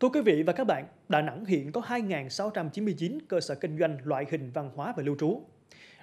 Thưa quý vị và các bạn, Đà Nẵng hiện có 2.699 cơ sở kinh doanh loại hình văn hóa và lưu trú.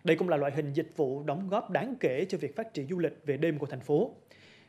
Đây cũng là loại hình dịch vụ đóng góp đáng kể cho việc phát triển du lịch về đêm của thành phố.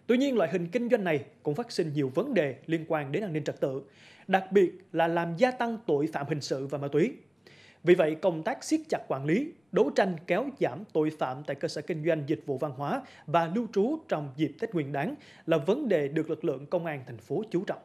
Tuy nhiên, loại hình kinh doanh này cũng phát sinh nhiều vấn đề liên quan đến an ninh trật tự, đặc biệt là làm gia tăng tội phạm hình sự và ma túy. Vì vậy, công tác siết chặt quản lý, đấu tranh kéo giảm tội phạm tại cơ sở kinh doanh dịch vụ văn hóa và lưu trú trong dịp Tết Nguyên đán là vấn đề được lực lượng công an thành phố chú trọng.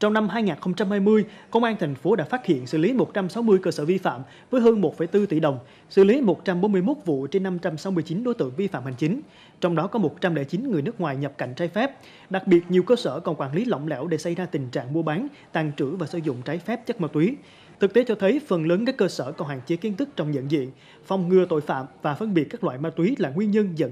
Trong năm 2020, Công an thành phố đã phát hiện xử lý 160 cơ sở vi phạm với hơn 1,4 tỷ đồng, xử lý 141 vụ trên 569 đối tượng vi phạm hành chính, trong đó có 109 người nước ngoài nhập cảnh trái phép. Đặc biệt, nhiều cơ sở còn quản lý lỏng lẻo để xảy ra tình trạng mua bán, tàn trữ và sử dụng trái phép chất ma túy. Thực tế cho thấy phần lớn các cơ sở còn hạn chế kiến thức trong nhận diện, phòng ngừa tội phạm và phân biệt các loại ma túy là nguyên nhân dẫn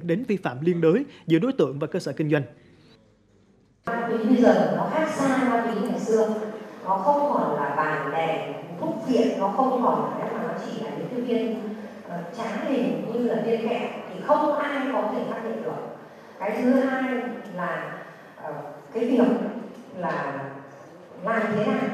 đến vi phạm liên đới giữa đối tượng và cơ sở kinh doanh. Ma túy bây giờ nó khác xa ma túy ngày xưa. Nó không còn là bàn đèn thuốc viện nó không còn là cái mà nó chỉ là những cái viên ờ, uh, trá hình như là viên kẹo. Thì không ai có thể phát hiện được. Cái thứ hai là uh, cái việc là làm thế nào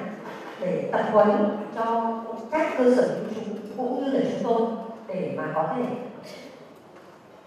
để tập huấn cho các cơ sở lưu trú cũng như là chúng tôi để mà có thể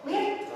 biết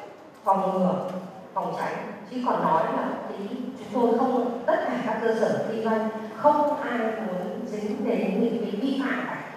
phòng ngừa phòng tránh. Chứ còn nói là cái tôi không tất cả các cơ sở kinh doanh không ai muốn dính đến những cái vi phạm cả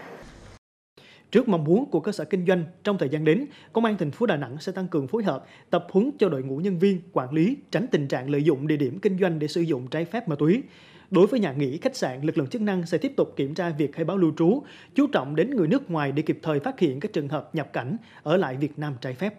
Trước mong muốn của cơ sở kinh doanh, trong thời gian đến, Công an thành phố Đà Nẵng sẽ tăng cường phối hợp, tập huấn cho đội ngũ nhân viên, quản lý, tránh tình trạng lợi dụng địa điểm kinh doanh để sử dụng trái phép ma túy. Đối với nhà nghỉ, khách sạn, lực lượng chức năng sẽ tiếp tục kiểm tra việc khai báo lưu trú, chú trọng đến người nước ngoài để kịp thời phát hiện các trường hợp nhập cảnh ở lại Việt Nam trái phép.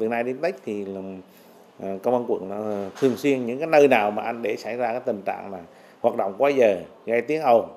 Từ nay đến Tết thì là Ờ, công an quận là thường xuyên những cái nơi nào mà anh để xảy ra cái tình trạng là hoạt động quá giờ gây tiếng ồn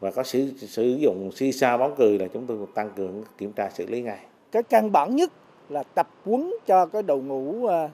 và có sử sử dụng si sa bóng cười là chúng tôi tăng cường kiểm tra xử lý ngay. Cái căn bản nhất là tập huấn cho cái đội ngũ à,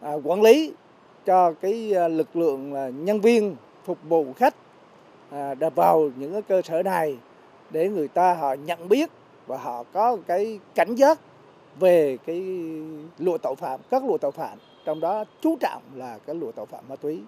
à, quản lý cho cái à, lực lượng à, nhân viên phục vụ khách à, vào những cái cơ sở này để người ta họ nhận biết và họ có cái cảnh giác về cái lụa tội phạm, các lụa tội phạm, trong đó chú trọng là cái lụa tội phạm ma túy,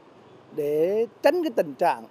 để tránh cái tình trạng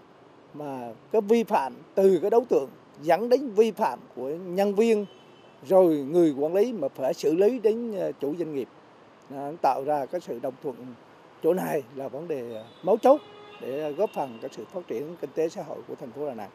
mà cái vi phạm từ cái đối tượng dẫn đến vi phạm của nhân viên, rồi người quản lý mà phải xử lý đến ờ, chủ doanh nghiệp tạo ra cái sự đồng thuận chỗ này là vấn đề ờ, mấu chốt để góp phần cái sự phát triển kinh tế xã hội của thành phố Đà Nẵng.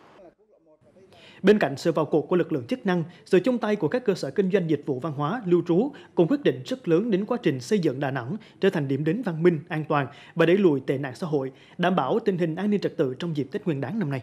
Bên cạnh sự vào cuộc của lực lượng chức năng, sự chung tay của các cơ sở kinh doanh dịch vụ văn hóa, lưu trú cũng quyết định rất lớn đến quá trình xây dựng Đà Nẵng trở thành điểm đến văn minh, an toàn và đẩy lùi tệ nạn xã hội, đảm bảo tình hình an ninh trật tự trong dịp Tết Nguyên đán năm nay.